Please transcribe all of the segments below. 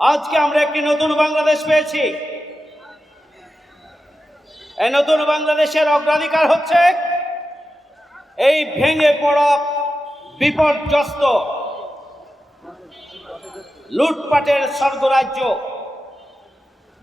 আজকে আমরা একটি নতুন বাংলাদেশ পেয়েছি। এই নতুন বাংলাদেশের অগ্রাধিকার হচ্ছে এই ভেঙে পড়া বিপর্যস্ত লুটপাটের স্বর্গরাজ্য,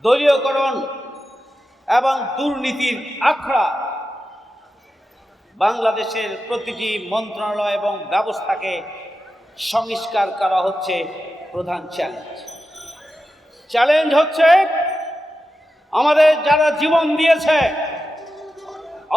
দলীয়করণ এবং দুর্নীতির আখড়া বাংলাদেশের প্রতিটি মন্ত্রণালয় এবং ব্যবস্থাকে সংস্কার করা হচ্ছে প্রধান চ্যালেঞ্জ চ্যালেঞ্জ হচ্ছে, আমাদের যারা জীবন দিয়েছে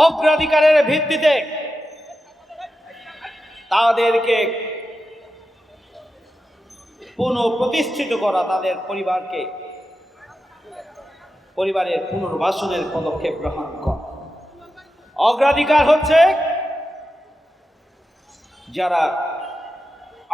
অগ্রাধিকারের ভিত্তিতে, তাদেরকে পুনঃপ্রতিষ্ঠিত করা, তাদের পরিবারকে, পরিবারের পুনর্বাসনের পদক্ষেপ গ্রহণ করা। অগ্রাধিকার হচ্ছে, যারা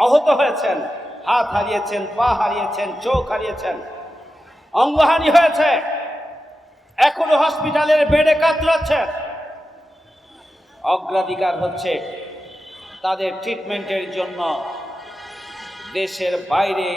আহত হয়েছেন, হাত হারিয়েছেন, পা হারিয়েছেন, চোখ হারিয়েছেন অঙ্গহানি হয়েছে। এখনও হসপিটালের বেডে কাতরাচ্ছেন। অগ্রাধিকার হচ্ছে তাদের ট্রিটমেন্টের জন্য। দেশের বাইরে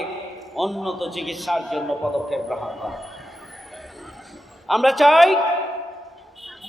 উন্নত চিকিৎসার জন্য পদক্ষেপ গ্রহণ করা। আমরা চাই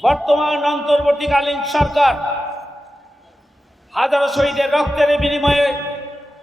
বর্তমান অন্তর্বর্তীকালীন সরকার হাজারো শহীদের রক্তের বিনিময়ে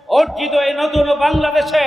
অর্জিত এই নতুন বাংলাদেশে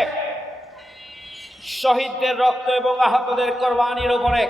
শহীদদের রক্ত এবং আহতদের কোরবানির উপরে।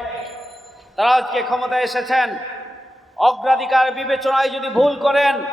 তারা আজকে ক্ষমতায় এসেছেন। অগ্রাধিকার বিবেচনায় যদি ভুল করেন,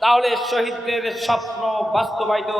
তাহলে শহীদদের স্বপ্ন বাস্তবায়িত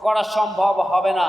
করা সম্ভব হবে না।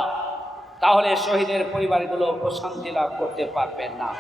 তাহলে শহীদের পরিবারগুলো প্রশান্তি লাভ করতে পারবেন না।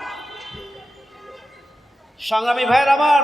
সংগ্রামী ভাইয়ের আমার,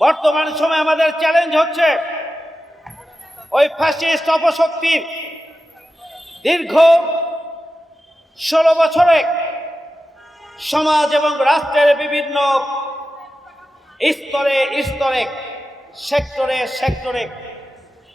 বর্তমান সময় আমাদের চ্যালেঞ্জ হচ্ছে ওই ফ্যাসিস্ট অপশক্তির দীর্ঘ ষোলো বছরে সমাজ এবং রাষ্ট্রের বিভিন্ন স্তরে স্তরে, সেক্টরে সেক্টরে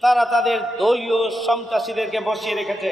তারা তাদের দলীয় সন্ত্রাসীদেরকে বসিয়ে রেখেছে।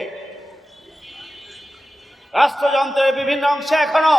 রাষ্ট্রযন্ত্রের বিভিন্ন অংশে এখনও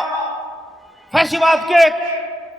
ফ্যাসিবাদকে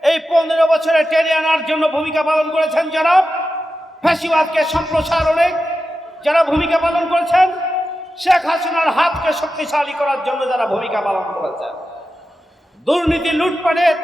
এই পনেরো বছরে টেনে আনার জন্য ভূমিকা পালন করেছেন যারা ফ্যাসিবাদকে সম্প্রসারণে যারা ভূমিকা পালন করেছেন শেখ হাসিনার হাতকে শক্তিশালী করার জন্য যারা ভূমিকা পালন করেছেন দুর্নীতি লুটপাটের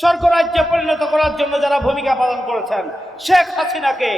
স্বর্গরাজ্যে পরিণত করার জন্য যারা ভূমিকা পালন করেছেন, শেখ হাসিনাকে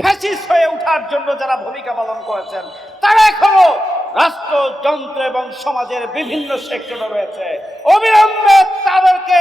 ফ্যাসিস হয়ে ওঠার জন্য যারা ভূমিকা পালন করেছেন, তারা এখনও রাষ্ট্রযন্ত্র এবং সমাজের বিভিন্ন সেক্টরে রয়েছে। অবিলম্বে তাদেরকে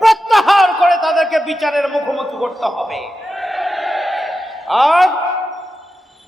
প্রত্যাহার করে তাদেরকে বিচারের মুখোমুখি করতে হবে। আর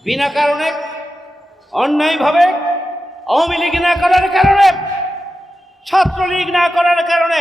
বিনা কারণে অন্যায়ভাবে আওয়ামী লীগ না করার কারণে, ছাত্রলীগ না করার কারণে,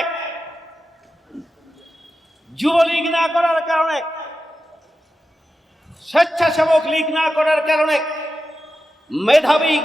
যুবলীগ না করার কারণে, স্বেচ্ছাসেবক লীগ না করার কারণে মেধাবী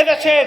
এদেশের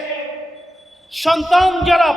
সন্তান যারা,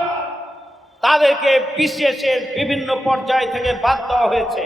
তাদেরকে বিসিএসের বিভিন্ন পর্যায় থেকে বাদ দেওয়া হয়েছে।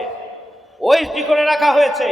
ওএসডি করে রাখা হয়েছে।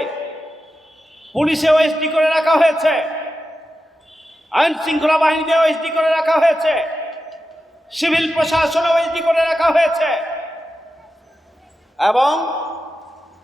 পুলিশে ওএসডি করে রাখা হয়েছে। আইন শৃঙ্খলা বাহিনীতে ওএসডি করে রাখা হয়েছে। সিভিল প্রশাসনে ওএসডি করে রাখা হয়েছে। এবং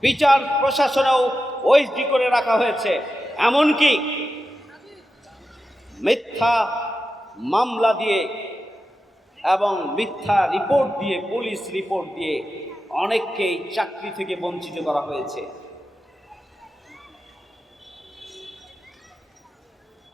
বিচার প্রশাসনেও ওএসডি করে রাখা হয়েছে। এমনকি মিথ্যা মামলা দিয়ে এবং মিথ্যা রিপোর্ট দিয়ে, পুলিশ রিপোর্ট দিয়ে অনেককেই চাকরি থেকে বঞ্চিত করা হয়েছে।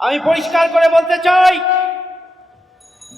আমি পরিষ্কার করে বলতে চাই,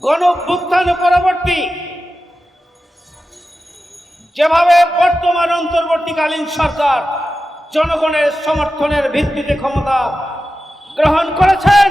গণভ্যুত্থান পরবর্তী, যেভাবে বর্তমান অন্তর্বর্তীকালীন সরকার জনগণের সমর্থনের ভিত্তিতে ক্ষমতা গ্রহণ করেছেন,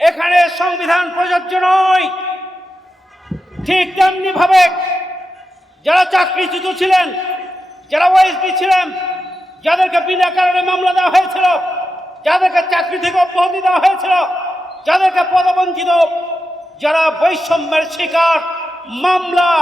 এখানে সংবিধান প্রযোজ্য নয়। ঠিক তেমনি ভাবে যারা চাকরিচ্যুত ছিলেন, যারা ওএসডি ছিলেন, যাদেরকে বিনা কারণে মামলা দেওয়া হয়েছিল যাদেরকে চাকরি থেকে অব্যাহতি দেওয়া হয়েছিল, যাদেরকে পদবঞ্চিত, যারা বৈষম্যের শিকার, মামলা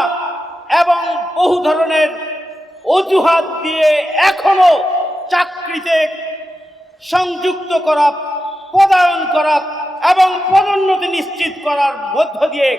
এবং বহু ধরনের অজুহাত দিয়ে এখনও চাকরিতে সংযুক্ত করা, পদায়ন করা এবং পদোন্নতি নিশ্চিত করার মধ্য দিয়ে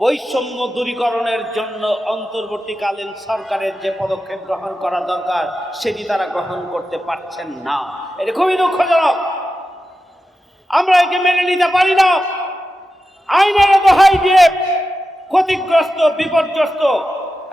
বৈষম্য দূরীকরণের জন্য অন্তর্বর্তীকালীন সরকারের যে পদক্ষেপ গ্রহণ করা দরকার, সেটি তারা গ্রহণ করতে পারছেন না। এটা খুবই দুঃখজনক। আমরা একে মেনে নিতে পারি না। আইনের দোহাই দিয়ে ক্ষতিগ্রস্ত, বিপর্যস্ত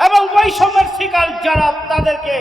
এবং বৈষম্যের শিকার যারা, তাদেরকে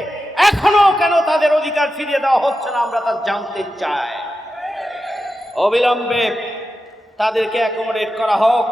এখনও কেন তাদের অধিকার ফিরিয়ে দেওয়া হচ্ছে না আমরা তা জানতে চাই। অবিলম্বে তাদেরকে অ্যাকোমোডেট করা হোক।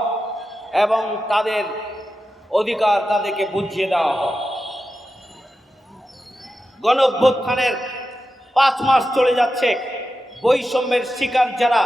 এবং তাদের অধিকার তাদেরকে বুঝিয়ে দেওয়া হোক গণভ্যুত্থানের পাঁচ মাস চলে যাচ্ছে। বৈষম্যের শিকার যারা,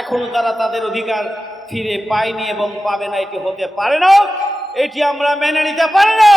এখনও তারা তাদের অধিকার ফিরে পায়নি এবং পাবে না, এটি হতে পারে না। এটি আমরা মেনে নিতে পারি না।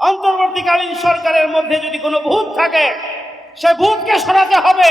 অন্তর্বর্তীকালীন সরকারের মধ্যে যদি কোনো ভূত থাকে, সে ভূতকে সরাতে হবে।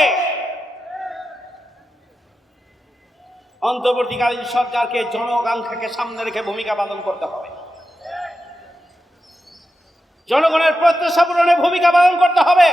অন্তর্বর্তীকালীন সরকারকে জনআকাঙ্ক্ষাকে সামনে রেখে ভূমিকা পালন করতে হবে। জনগণের প্রত্যাশা পূরণে ভূমিকা পালন করতে হবে।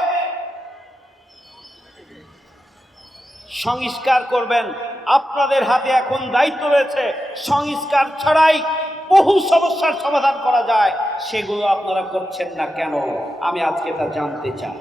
সংস্কার করবেন। আপনাদের হাতে এখন দায়িত্ব রয়েছে। সংস্কার ছাড়াই বহু সমস্যার সমাধান করা যায়। সেগুলো আপনারা করছেন না কেন? আমি আজকে তা জানতে চাই।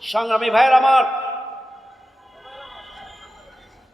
সংগ্রামী ভাইয়ের আমার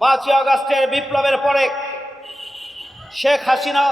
পাঁচই আগস্টের বিপ্লবের পরে শেখ হাসিনা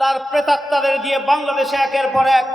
তার প্রেতাত্মাদের দিয়ে বাংলাদেশে একের পর এক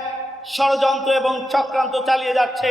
ষড়যন্ত্র এবং চক্রান্ত চালিয়ে যাচ্ছে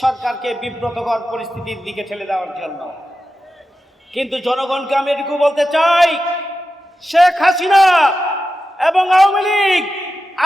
সরকারকে বিব্রতকর পরিস্থিতির দিকে ঠেলে দেওয়ার জন্য। কিন্তু জনগণকে আমি এটুকু বলতে চাই, শেখ হাসিনা এবং আওয়ামী লীগ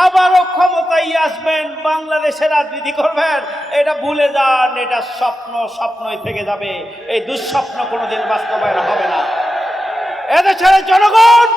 আবারও ক্ষমতায় আসবেন, বাংলাদেশে রাজনীতি করবেন। এটা ভুলে যান, এটা স্বপ্ন, স্বপ্নই থেকে যাবে। এই দুঃস্বপ্ন কোনোদিন বাস্তবায়ন হবে না। এদেশের জনগণ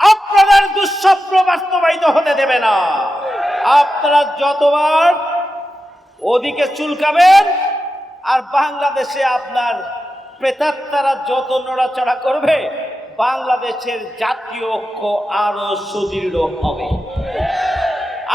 আপনাদের দুঃস্বপ্ন বাস্তবায়িত হতে দেবে না। আপনারা যতবার ওদিকে চুলকাবেন আর বাংলাদেশে আপনার প্রেতাত্মারা যত নড়াচড়া করবে, বাংলাদেশের জাতীয় ঐক্য আরও সুদৃঢ় হবে।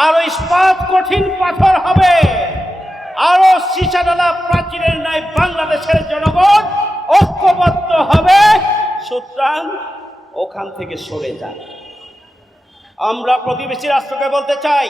আরও ইস্পাত কঠিন পাথর হবে। আরও সিসাডালা প্রাচীরের ন্যায় বাংলাদেশের জনগণ ঐক্যবদ্ধ হবে। সুতরাং ওখান থেকে সরে যান। আমরা প্রতিবেশী রাষ্ট্রকে বলতে চাই,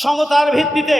সমতার ভিত্তিতে,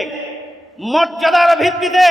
মর্যাদার ভিত্তিতে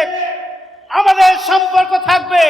আমাদের সম্পর্ক থাকবে,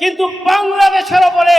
কিন্তু বাংলাদেশের ওপরে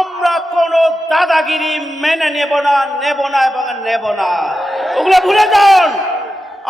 আমরা কোনো দাদাগিরি মেনে নেব না নেব না এবং নেব না। ওগুলো ভুলে যান।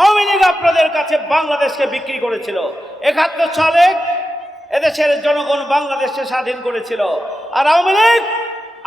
আওয়ামী লীগ আপনাদের কাছে বাংলাদেশকে বিক্রি করেছিল। একাত্তর সালে এদেশের জনগণ বাংলাদেশকে স্বাধীন করেছিল। আর আওয়ামী লীগ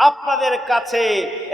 আপনাদের কাছে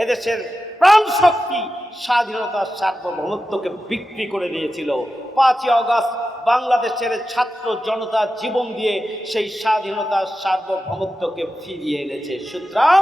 এদেশের প্রাণ শক্তি স্বাধীনতার সার্বভৌমত্বকে বিক্রি করে দিয়েছিল। পাঁচই অগস্ট বাংলাদেশের ছাত্র জনতা জীবন দিয়ে সেই স্বাধীনতার সার্বভৌমত্বকে ফিরিয়ে এনেছে। সুতরাং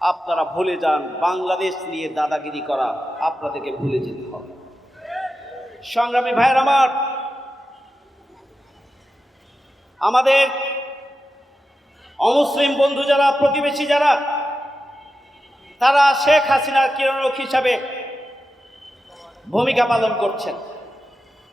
আপনারা ভুলে যান, বাংলাদেশ নিয়ে দাদাগিরি করা আপনাদেরকে ভুলে যেতে হবে। সংগ্রামী ভাইয়ের আমার, আমাদের অমুসলিম বন্ধু যারা, প্রতিবেশী যারা, তারা শেখ হাসিনার কিরণক হিসাবে ভূমিকা পালন করছেন।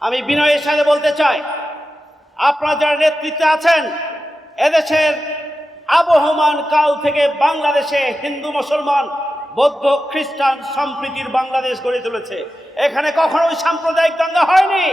আমি বিনয়ের সাথে বলতে চাই, আপনারা যারা নেতৃত্বে আছেন, এদেশের আবহমান কাল থেকে বাংলাদেশে হিন্দু, মুসলমান, বৌদ্ধ, খ্রিস্টান সম্প্রীতির বাংলাদেশ গড়ে তুলেছে। এখানে কখনোই সাম্প্রদায়িক দাঙ্গা হয়নি।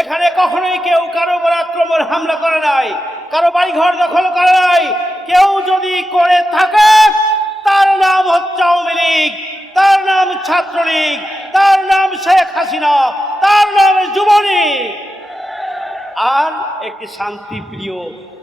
এখানে কখনোই কেউ কারও উপর আক্রমণ, হামলা করে নাই, কারও বাড়ি ঘর দখল করে নাই। কেউ যদি করে থাকে, তার নাম হচ্ছে আওয়ামী লীগ, তার নাম ছাত্রলীগ, তার নাম শেখ হাসিনা, তার নাম যুবলীগ। আর একটি শান্তিপ্রিয়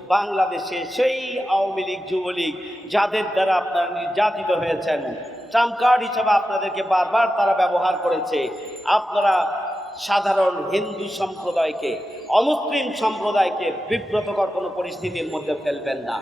বাংলাদেশে সেই আওয়ামী লীগ, যুবলীগ, যাদের দ্বারা আপনারা নির্যাতিত হয়েছেন ট্রাম্প কার্ড হিসাবে আপনাদেরকে বারবার তারা ব্যবহার করেছে। আপনারা সাধারণ হিন্দু সম্প্রদায়কে, অমুসলিম সম্প্রদায়কে বিব্রতকর কোনো পরিস্থিতির মধ্যে ফেলবেন না।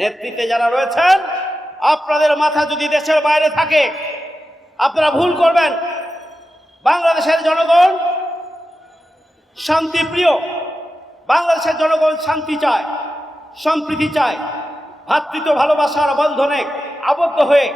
নেতৃত্বে যারা রয়েছেন, আপনাদের মাথা যদি দেশের বাইরে থাকে, আপনারা ভুল করবেন। বাংলাদেশের জনগণ শান্তিপ্রিয়। বাংলাদেশের জনগণ শান্তি চায়, সম্প্রীতি চায়, ভাতৃত্ব ভালোবাসার বন্ধনে আবদ্ধ হয়ে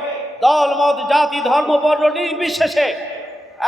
দল, মত, জাতি, ধর্ম, বর্ণ নির্বিশেষে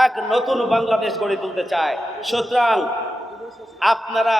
এক নতুন বাংলাদেশ গড়ে তুলতে চায়। সুতরাং আপনারা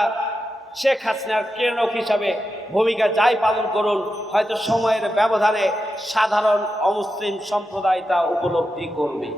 শেখ হাসিনার কেরণক হিসাবে ভূমিকা যাই পালন করুন, হয়তো সময়ের ব্যবধানে সাধারণ অমুসলিম সম্প্রদায় তা উপলব্ধি করবে।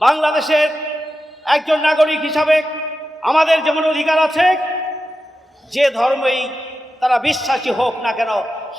বাংলাদেশের একজন নাগরিক হিসাবে আমাদের যেমন অধিকার আছে, যে ধর্মেই তারা বিশ্বাসী হোক না কেন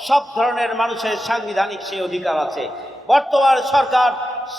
সব ধরনের মানুষের সাংবিধানিক সেই অধিকার আছে। বর্তমান সরকার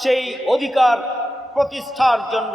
সেই অধিকার প্রতিষ্ঠার জন্য,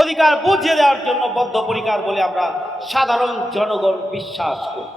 অধিকার বুঝিয়ে দেওয়ার জন্য বদ্ধপরিকার বলে আমরা সাধারণ জনগণ বিশ্বাস করি।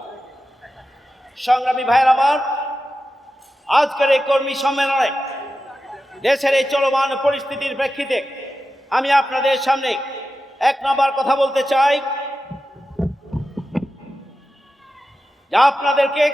সংগ্রামী ভাইয়ের আমার, আজকের এই কর্মী সম্মেলনে দেশের এই চলমান পরিস্থিতির প্রেক্ষিতে আমি আপনাদের সামনে এক নম্বর কথা বলতে চাই। আপনাদেরকে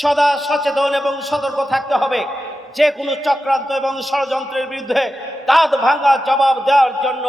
সদা সচেতন এবং সতর্ক থাকতে হবে। যে কোনো চক্রান্ত এবং ষড়যন্ত্রের বিরুদ্ধে দাঁত ভাঙা জবাব দেওয়ার জন্য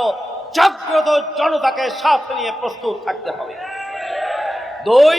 জাগ্রত জনতাকে সাথে নিয়ে প্রস্তুত থাকতে হবে। দুই,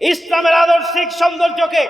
ইসলামের আদর্শিক সৌন্দর্যকে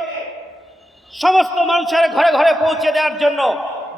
সমস্ত মানুষের ঘরে ঘরে পৌঁছে দেওয়ার জন্য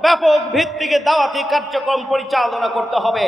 ব্যাপক ভিত্তিকে দাওয়াতি কার্যক্রম পরিচালনা করতে হবে।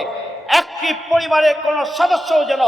একটি পরিবারের কোনো সদস্য যেন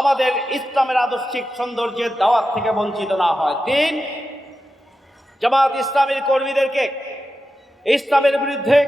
আমাদের ইসলামের আদর্শিক সৌন্দর্যের দাওয়াত থেকে বঞ্চিত না হয়? তিন জামাত ইসলামের কর্মীদেরকে ইসলামের বিরুদ্ধে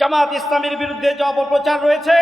জামাত ইসলামের বিরুদ্ধে যে অপপ্রচার রয়েছে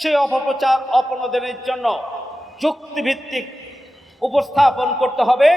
সেই অপপ্রচার অপনোদনের জন্য যুক্তিভিত্তিক উপস্থাপন করতে হবে।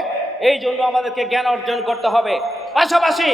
এই জন্য আমাদেরকে জ্ঞান অর্জন করতে হবে। পাশাপাশি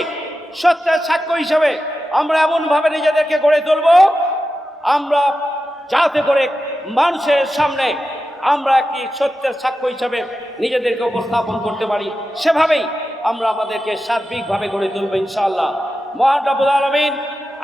সত্যের সাক্ষ্য হিসেবে আমরা এমনভাবে নিজেদেরকে গড়ে তুলব, আমরা যাতে করে মানুষের সামনে আমরা কি সত্যের সাক্ষ্য হিসাবে নিজেদেরকে উপস্থাপন করতে পারি, সেভাবেই আমরা আমাদেরকে সার্বিকভাবে গড়ে তুলব ইনশাআল্লাহ। মহান আলমিন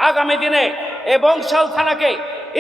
আগামী দিনে এই বংশাল থানাকে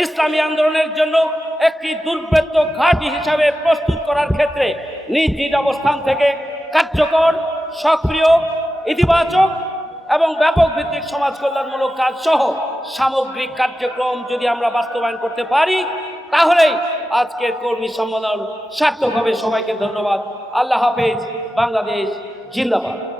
ইসলামী আন্দোলনের জন্য একটি দুর্বৃত্ত ঘাঁটি হিসাবে প্রস্তুত করার ক্ষেত্রে নিজ নিজ অবস্থান থেকে কার্যকর, সক্রিয়, ইতিবাচক এবং ব্যাপক ভিত্তিক সমাজ কল্যাণমূলক কাজ সহ সামগ্রিক কার্যক্রম যদি আমরা বাস্তবায়ন করতে পারি, তাহলেই আজকের কর্মী সম্মেলন সার্থক হবে। সবাইকে ধন্যবাদ। আল্লাহ হাফেজ, বাংলাদেশ, জিন্দাবাদ।